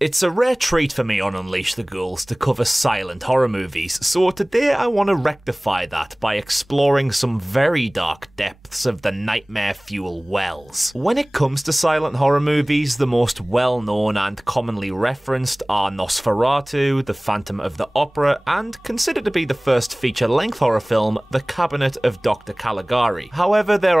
It's a rare treat for me on Unleash the Ghouls to cover silent horror movies, so today I want to rectify that by exploring some very dark depths of the nightmare fuel wells. When it comes to silent horror movies, the most well known and commonly referenced are Nosferatu, The Phantom of the Opera, and considered to be the first feature length horror film, The Cabinet of Dr. Caligari. However, there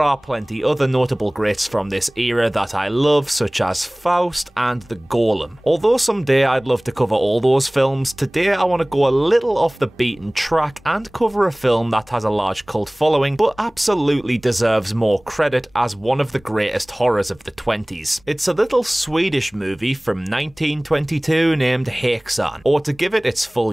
are plenty other notable greats from this era that I love, such as Faust and The Golem. Although someday I'd love to cover all those films, today I want to go a little off the beaten track and cover a film that has a large cult following, but absolutely deserves more credit as one of the greatest horrors of the 20s. It's a little Swedish movie from 1922 named Häxan, or to give it its full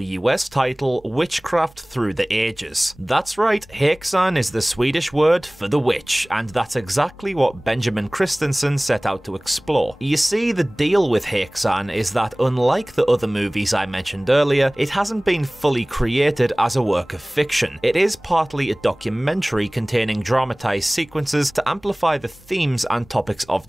US title, Witchcraft Through the Ages. That's right, Häxan is the Swedish word for the witch, and that's exactly what Benjamin Christensen set out to explore. You see, the deal with Häxan is is that unlike the other movies I mentioned earlier, it hasn't been fully created as a work of fiction. It is partly a documentary containing dramatized sequences to amplify the themes and topics of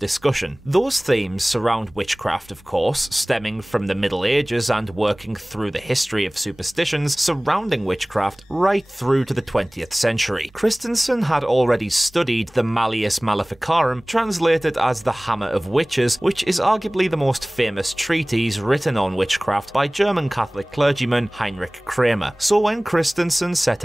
discussion. Those themes surround witchcraft, of course, stemming from the Middle Ages and working through the history of superstitions surrounding witchcraft right through to the 20th century. Christensen had already studied the Malleus Maleficarum, translated as the Hammer of Witches, which is arguably the most famous treatise treatise written on witchcraft by German Catholic clergyman Heinrich Kramer. So when Christensen set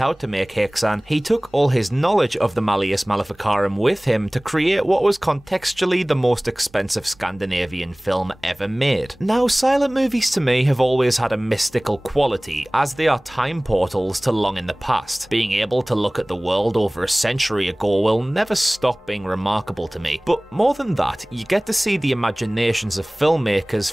out to make Häxan, he took all his knowledge of the Malleus Maleficarum with him to create what was contextually the most expensive Scandinavian film ever made. Now, silent movies to me have always had a mystical quality, as they are time portals to long in the past. Being able to look at the world over a century ago will never stop being remarkable to me. But more than that, you get to see the imaginations of filmmakers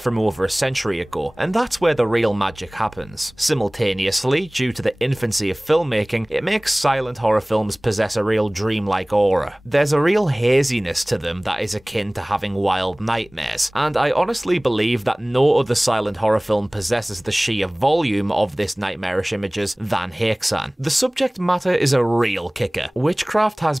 from over over a century ago, and that's where the real magic happens. Simultaneously, due to the infancy of filmmaking, it makes silent horror films possess a real dreamlike aura. There's a real haziness to them that is akin to having wild nightmares, and I honestly believe that no other silent horror film possesses the sheer volume of this nightmarish images than Häxan. The subject matter is a real kicker. Witchcraft has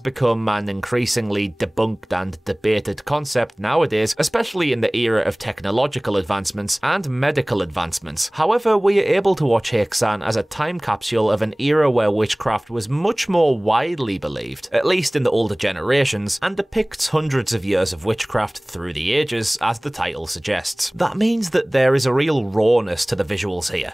become an increasingly debunked and debated concept nowadays, especially in the era of technological advancement advancements and medical advancements. However, we are able to watch Häxan as a time capsule of an era where witchcraft was much more widely believed, at least in the older generations, and depicts hundreds of years of witchcraft through the ages, as the title suggests. That means that there is a real rawness to the visuals here.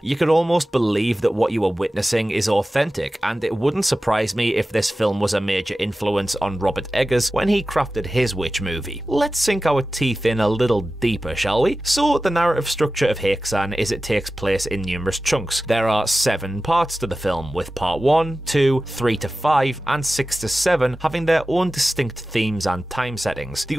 You could almost believe that what you are witnessing is authentic, and it wouldn't surprise me if this film was a major influence on Robert Eggers when he crafted his witch movie. Let's sink our teeth in a little deeper, shall we? So, the narrative structure of Häxan is it takes place in numerous chunks. There are seven parts to the film, with part 1, 2, 3 to 5, and 6 to 7 having their own distinct themes and time settings. The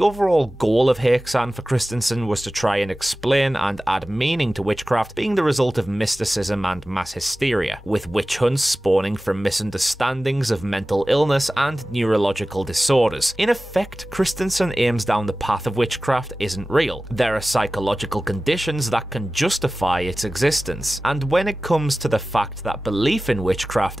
overall goal of Häxan for Christensen was to try and explain and add meaning to witchcraft being the result of mysticism and mass hysteria, with witch hunts spawning from misunderstandings of mental illness and neurological disorders. In effect, Christensen aims down the path of witchcraft isn't real. There are psychological conditions that can justify its existence. And when it comes to the fact that belief in witchcraft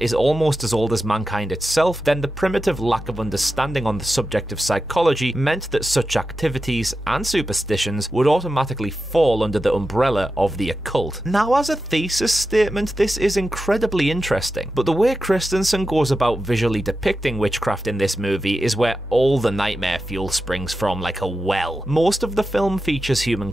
is almost as old as mankind itself, then the primitive lack of understanding on the subject of psychology meant that such activities and superstitions would automatically fall under the umbrella of the occult. Now, as a thesis statement, this is incredibly interesting, but the way Christensen goes about visually depicting witchcraft in this movie is where all the nightmare fuel springs from like a well. Most of the film features human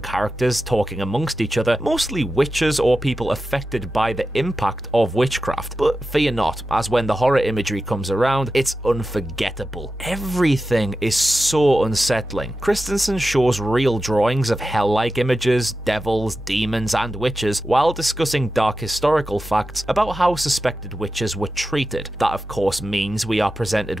characters talking talking amongst each other, mostly witches or people affected by the impact of witchcraft. But fear not, as when the horror imagery comes around, it's unforgettable. Everything is so unsettling. Christensen shows real drawings of hell-like images, devils, demons, and witches, while discussing dark historical facts about how suspected witches were treated. That of course means we are presented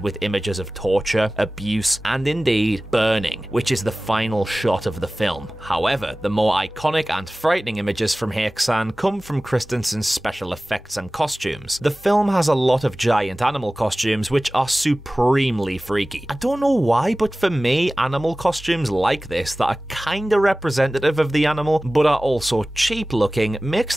with images of torture, abuse, and indeed burning, which is the final shot of the film. However, the more iconic iconic and frightening images from Häxan come from Christensen's special effects and costumes. The film has a lot of giant animal costumes which are supremely freaky. I don't know why, but for me, animal costumes like this that are kinda representative of the animal, but are also cheap looking, makes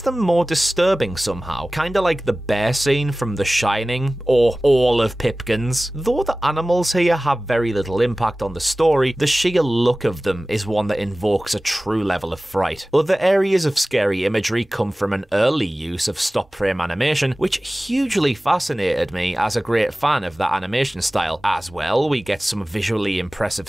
them more disturbing somehow. Kinda like the bear scene from The Shining, or all of Pipkins. Though the animals here have very little impact on the story, the sheer look of them is one that invokes a true level of fright Other areas of scary imagery come from an early use of stop frame animation, which hugely fascinated me as a great fan of that animation style. As well, we get some visually impressive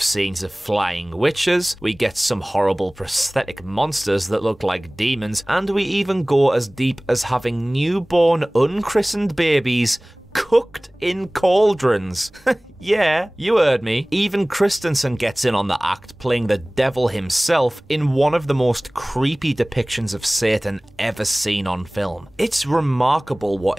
scenes of flying witches, we get some horrible prosthetic monsters that look like demons, and we even go as deep as having newborn unchristened babies cooked in cauldrons. Yeah, you heard me. Even Christensen gets in on the act, playing the devil himself in one of the most creepy depictions of Satan ever seen on film. It's remarkable what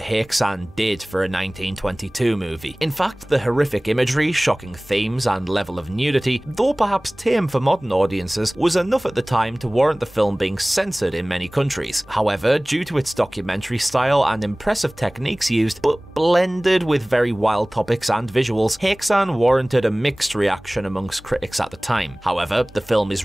Häxan did for a 1922 movie. In fact, the horrific imagery, shocking themes, and level of nudity, though perhaps tame for modern audiences, was enough at the time to warrant the film being censored in many countries. However, due to its documentary style and impressive techniques used, but blended with very wild topics and visuals, Häxan warranted a mixed reaction amongst critics at the time. However, the film is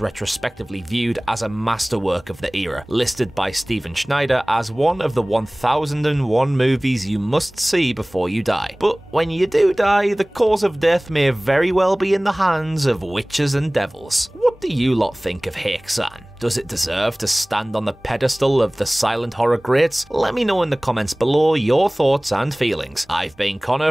retrospectively viewed as a masterwork of the era, listed by Stephen Schneider as one of the 1001 movies you must see before you die. But when you do die, the cause of death may very well be in the hands of witches and devils. What do you lot think of Häxan? Does it deserve to stand on the pedestal of the silent horror greats? Let me know in the comments below your thoughts and feelings. I've been Connor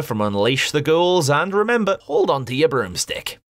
from Unleash the Ghouls, and remember, hold on to your broomstick.